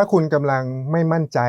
ถ้าคุณกำลังไม่มั่นใจ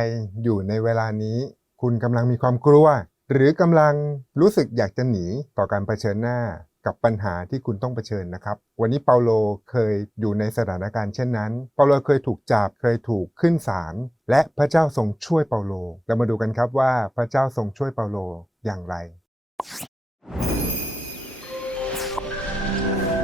อยู่ในเวลานี้ คุณกำลังมีความกลัว หรือกำลังรู้สึกอยากจะหนีต่อการเผชิญหน้ากับปัญหาที่คุณต้องเผชิญนะครับ วันนี้เปาโลเคยอยู่ในสถานการณ์เช่นนั้น เปาโลเคยถูกจับเคยถูกขึ้นศาลและพระเจ้าทรงช่วยเปาโล เรามาดูกันครับว่าพระเจ้าทรงช่วยเปาโลอย่างไร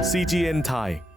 CGN Thai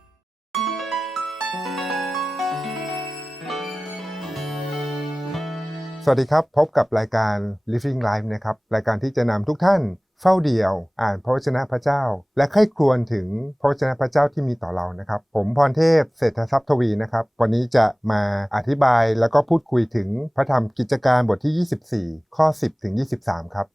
วัสดีครับ พบกับรายการ Living Life นะครับ รายการที่จะนำทุกท่านเฝ้าเดี่ยว อ่านพระวจนะพระเจ้า และใคร่ครวญถึงพระวจนะพระเจ้าที่มีต่อเรานะครับ ผมพรเทพเศรษฐทรัพย์ทวีนะครับ วันนี้จะมาอธิบายแล้วก็พูดคุยถึงพระธรรมกิจการบทที่ 24 ข้อ 10 ถึง 23 ครับ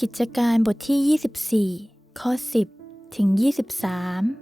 กิจการบทที่ 24 ข้อ 10 ถึง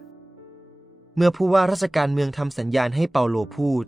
23 เมื่อผู้ว่าราชการเมืองทำสัญญาณให้เปาโลพูด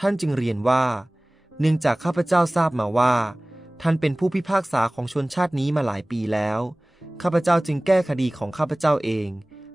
ท่านจึงเรียนว่า เนื่องจากข้าพเจ้าทราบมาว่า ท่านเป็นผู้พิพากษาของชนชาตินี้มาหลายปีแล้ว ข้าพเจ้าจึงแก้คดีของข้าพเจ้าเอง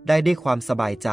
ได้ด้วยความสบายใจ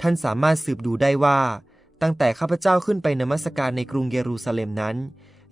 ท่านสามารถสืบดูได้ว่า ตั้งแต่ข้าพเจ้าขึ้นไปนมัสการในกรุงเยรูซาเล็มนั้น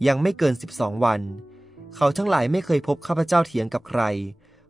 ยังไม่เกิน 12 วัน เขาทั้งหลายไม่เคยพบข้าพเจ้าเถียงกับใคร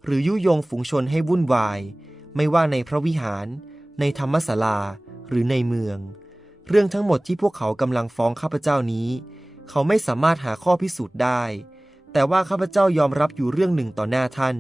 หรือยุยงฝูงชนให้วุ่นวาย ไม่ว่าในพระวิหาร ในธรรมศาลา หรือในเมือง เรื่องทั้งหมดที่พวกเขากำลังฟ้องข้าพเจ้านี้ เขาไม่สามารถหาข้อพิสูจน์ได้ แต่ว่าข้าพเจ้ายอมรับอยู่เรื่องหนึ่งต่อหน้าท่าน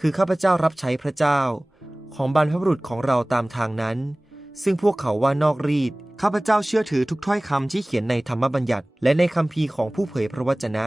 คือข้าพเจ้ารับใช้พระเจ้า ของบรรพบุรุษของเราตามทางนั้น ซึ่งพวกเขาว่านอกรีดข้าพเจ้าเชื่อถือทุกถ้อยคำที่เขียนในธรรมบัญญัติ และในคัมภีร์ของผู้เผยพระวจนะ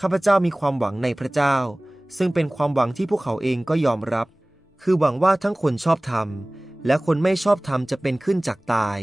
ข้าพเจ้ามีความหวังในพระเจ้า ซึ่งเป็นความหวังที่พวกเขาเองก็ยอมรับ คือหวังว่าทั้งคนชอบธรรม และคนไม่ชอบธรรมจะเป็นขึ้นจากตาย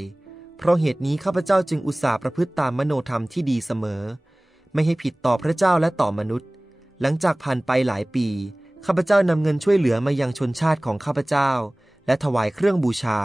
เพราะเหตุนี้ข้าพเจ้าจึงอุตส่าห์ประพฤติตามมโนธรรมที่ดีเสมอ ไม่ให้ผิดต่อพระเจ้าและต่อมนุษย์ หลังจากผ่านไปหลายปี ข้าพเจ้านำเงินช่วยเหลือมายังชนชาติของข้าพเจ้า และถวายเครื่องบูชา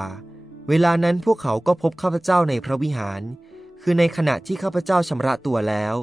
เวลานั้นพวกเขาก็พบข้าพเจ้าในพระวิหาร คือในขณะที่ข้าพเจ้าชำระตัวแล้ว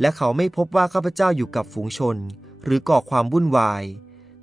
และเขาไม่พบว่าข้าพเจ้าอยู่กับฝูงชน หรือก่อความวุ่นวาย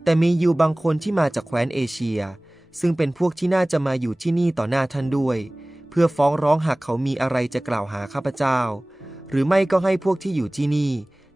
แต่มีอยู่บางคนที่มาจากแคว้นเอเชีย ซึ่งเป็นพวกที่น่าจะมาอยู่ที่นี่ต่อหน้าท่านด้วย เพื่อฟ้องร้องหากเขามีอะไรจะกล่าวหาข้าพเจ้า หรือไม่ก็ให้พวกที่อยู่ที่นี่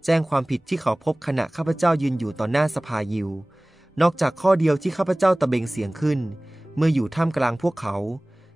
แจ้งความผิดที่เขาพบขณะข้าพเจ้ายืนอยู่ต่อหน้าสภายิวนอกจากข้อเดียวที่ข้าพเจ้าตะเบงเสียงขึ้น เมื่ออยู่ท่ามกลางพวกเขา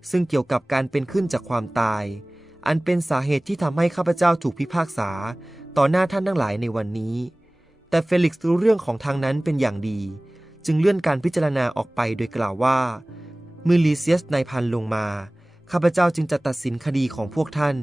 ซึ่งเกี่ยวกับการเป็นขึ้นจากความตาย อันเป็นสาเหตุที่ทำให้ข้าพเจ้าถูกพิพากษา ต่อหน้าท่านทั้งหลายในวันนี้ แต่เฟลิกซ์รู้เรื่องของทางนั้นเป็นอย่างดี จึงเลื่อนการพิจารณาออกไปโดยกล่าวว่าเมื่อลีเซียสนายพันลงมา ข้าพเจ้าจึงจะตัดสินคดีของพวกท่าน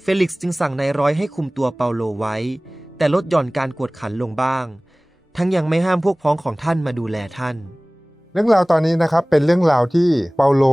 เฟลิกซ์จึงสั่งนายร้อยให้คุมตัวเปาโลไว้ แต่ลดหย่อนการกวดขันลงบ้าง ทั้งยังไม่ห้ามพวกพ้องของท่านมาดูแลท่าน เรื่องราวตอนนี้นะครับเป็นเรื่องราวที่เปาโล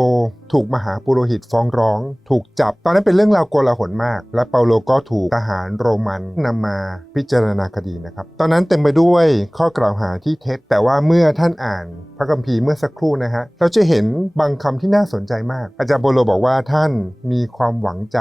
ถูกมหาปุโรหิตฟ้องร้อง ถูกจับ ตอนนั้นเป็นเรื่องราวโกลาหลมาก และเปาโลก็ถูกทหารโรมันนำมาพิจารณาคดีนะครับ ตอนนั้นเต็มไปด้วยข้อกล่าวหาที่เท็จ แต่ว่าเมื่อท่านอ่านพระคัมภีร์เมื่อสักครู่นะฮะ เราจะเห็นบางคำที่น่าสนใจมาก อาจารย์เปาโลบอกว่าท่านมีความหวังใจ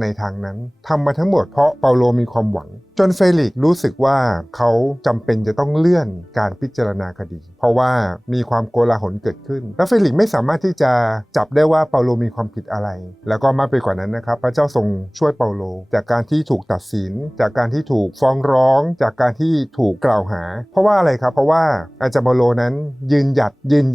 ในทางนั้นทำมาทั้งหมดเพราะเปาโลมีความหวัง จนเฟลิกซ์รู้สึกว่าเขาจำเป็นจะต้องเลื่อนการพิจารณาคดี เพราะว่ามีความโกลาหลเกิดขึ้น และเฟลิกซ์ไม่สามารถที่จะจับได้ว่าเปาโลมีความผิดอะไร แล้วก็มากไปกว่านั้นนะครับ พระเจ้าทรงช่วยเปาโล จากการที่ถูกตัดสิน จากการที่ถูกฟ้องร้อง จากการที่ถูกกล่าวหา เพราะว่าอะไรครับ เพราะว่าอาจารย์เปาโลนั้นยืนหยัดยืน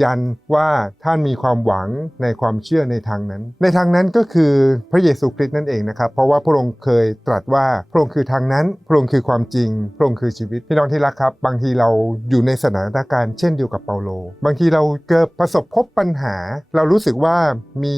ยันว่าท่านมีความหวังในความเชื่อในทางนั้น ในทางนั้นก็คือพระเยซูคริสต์นั่นเองนะครับ เพราะว่าพระองค์เคยตรัสว่าพระองค์คือทางนั้น พระองค์คือความจริง พระองค์คือชีวิต พี่น้องที่รักครับ บางทีเราอยู่ในสถานการณ์เช่นเดียวกับเปาโล บางทีเราเกิดประสบพบปัญหา เรารู้สึกว่ามี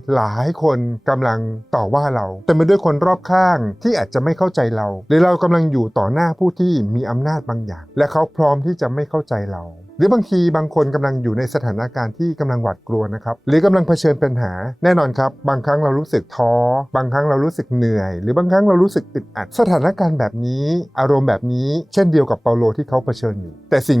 หลายคนกำลังต่อว่าเราแต่มาด้วยคนรอบข้างที่อาจจะไม่เข้าใจเรา หรือเรากำลังอยู่ต่อหน้าผู้ที่มีอำนาจบางอย่าง และเขาพร้อมที่จะไม่เข้าใจเรา หรือบางทีบางคนกำลังอยู่ในสถานการณ์ที่กำลังหวาดกลัวนะครับหรือกำลังเผชิญปัญหาแน่นอนครับ บางครั้งเรารู้สึกท้อ บางครั้งเรารู้สึกเหนื่อย หรือบางครั้งเรารู้สึกอึดอัด สถานการณ์แบบนี้ อารมณ์แบบนี้ เช่นเดียวกับเปาโลที่เขาเผชิญอยู่ แต่สิ่ง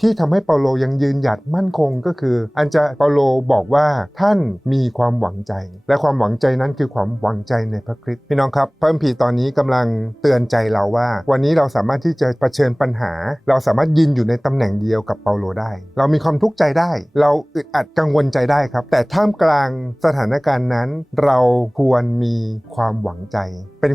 ที่ทำให้เปาโลยังยืนหยัดมั่นคงก็คือ อันจะเปาโลบอกว่าท่านมีความหวังใจ และความหวังใจนั้นคือความหวังใจในพระคริสต์พี่น้องครับพระคัมภีร์ตอนนี้กำลังเตือนใจเราว่า วันนี้เราสามารถที่จะเผชิญปัญหา เราสามารถยืนอยู่ในตำแหน่งเดียวกับเปาโลได้เรามีความทุกข์ใจได้ เราอึดอัดกังวลใจได้ครับ แต่ท่ามกลางสถานการณ์นั้น เราควรมีความหวังใจ เป็น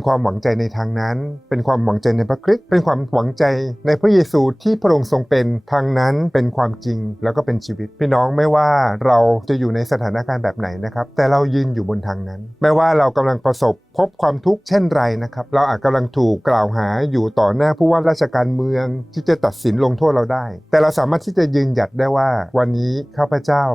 ความหวังใจในทางนั้น เป็นความหวังใจในพระคริสต์เป็นความหวังใจในพระเยซูที่พระองค์ทรงเป็นทางนั้นเป็นความจริงแล้วก็เป็นชีวิต พี่น้องไม่ว่าเราจะอยู่ในสถานการณ์แบบไหนนะครับ แต่เรายืนอยู่บนทางนั้น ไม่ว่าเรากำลังประสบพบความทุกข์เช่นไรนะครับ เราอาจกำลังถูกกล่าวหาอยู่ต่อหน้าผู้ว่าราชการเมืองที่จะตัดสินลงโทษเราได้ แต่เราสามารถที่จะยืนหยัดได้ว่า วันนี้ข้าพเจ้า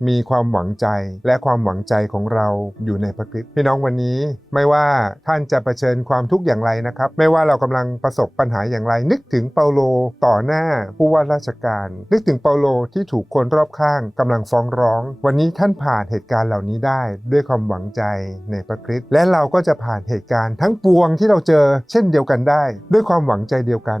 มีความหวังใจ และความหวังใจของเราอยู่ในพระคริสต์พี่น้องวันนี้ไม่ว่าท่านจะเผชิญความทุกข์อย่างไรนะครับ ไม่ว่าเรากำลังประสบปัญหาอย่างไร นึกถึงเปาโลต่อหน้าผู้ว่าราชการ นึกถึงเปาโลที่ถูกคนรอบข้างกำลังฟ้องร้อง วันนี้ท่านผ่านเหตุการณ์เหล่านี้ได้ด้วยความหวังใจในพระคริสต์และเราก็จะผ่านเหตุการณ์ทั้งปวงที่เราเจอเช่นเดียวกันได้ ด้วยความหวังใจเดียวกัน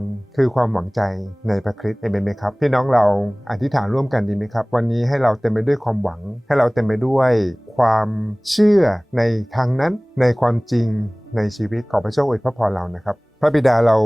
คือความหวังใจในพระคริสต์เอเมนไหมครับ พี่น้องเราออธิษฐานร่วมกันดีไหมครับ วันนี้ให้เราเต็มไปด้วยความหวัง ให้เราเต็มไปด้วยความเชื่อในทางนั้นในความจริงในชีวิตขอพระเจ้าอวยพระพรเรานะครับ พระบิดาเรา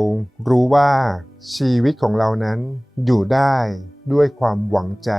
รู้ว่าชีวิตของเรานั้นอยู่ได้ด้วยความหวังใจ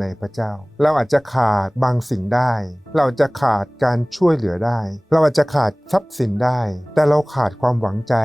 ในพระเจ้า เราอาจจะขาดบางสิ่งได้ เราจะขาดการช่วยเหลือได้ เราอาจจะขาดทรัพย์สินได้ แต่เราขาดความหวังใจ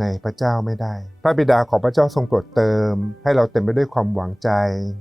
ในพระเจ้าไม่ได้ พระบิดาของพระเจ้าทรงโปรดเติม ให้เราเต็มไปด้วยความหวังใจ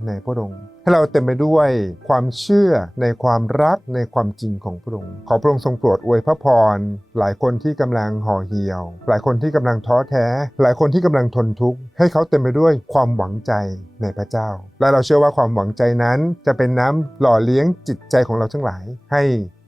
ในพระองค์ให้เราเต็มไปด้วยความเชื่อในความรักในความจริงของพระองค์ขอพระองค์ทรงโปรดอวยพระพร หลายคนที่กำลังห่อเหี่ยว หลายคนที่กำลังท้อแท้ หลายคนที่กำลังทนทุกข์ ให้เขาเต็มไปด้วยความหวังใจในพระเจ้า และเราเชื่อว่าความหวังใจนั้นจะเป็นน้ำหล่อเลี้ยงจิตใจของเราทั้งหลาย ให้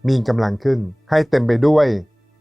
มีกำลังขึ้น ให้เต็มไปด้วย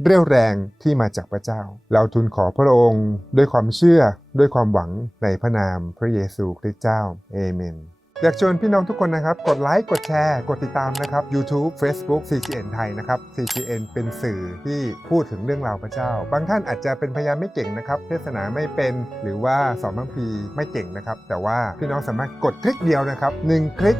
เรี่ยวแรงที่มาจากพระเจ้า เราทูลขอพระองค์ ด้วยความเชื่อด้วยความหวังในพระนามพระเยซูคริสต์เจ้าเอเมน อยากชวนพี่น้องทุกคนนะครับ กดไลค์ กดแชร์ กดติดตามนะครับ YouTube Facebook CGN ไทยนะครับ CGN เป็นสื่อที่พูดถึงเรื่องราวพระเจ้า บางท่านอาจจะเป็นพยานไม่เก่งนะครับ เทศนาไม่เป็น หรือว่าสอนบางพีไม่เก่งนะครับ แต่ว่าพี่น้องสามารถกดคลิกเดียวนะครับหนึ่งคลิก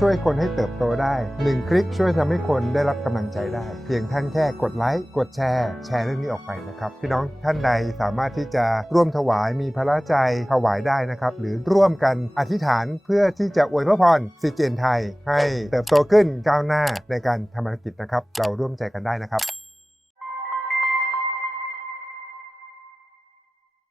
ช่วยคนให้เติบโตได้หนึ่งคลิกช่วยทำให้คนได้รับกำลังใจได้ เพียงท่านแค่กดไลค์ กดแชร์ แชร์เรื่องนี้ออกไปนะครับ พี่น้องท่านใดสามารถที่จะร่วมถวายมีพระใจถวายได้นะครับ หรือร่วมกันอธิษฐานเพื่อที่จะอวยพระพรซิเจนไทย ให้เติบโตขึ้นก้าวหน้าในการทำธุรกิจนะครับ เราร่วมใจกันได้นะครับ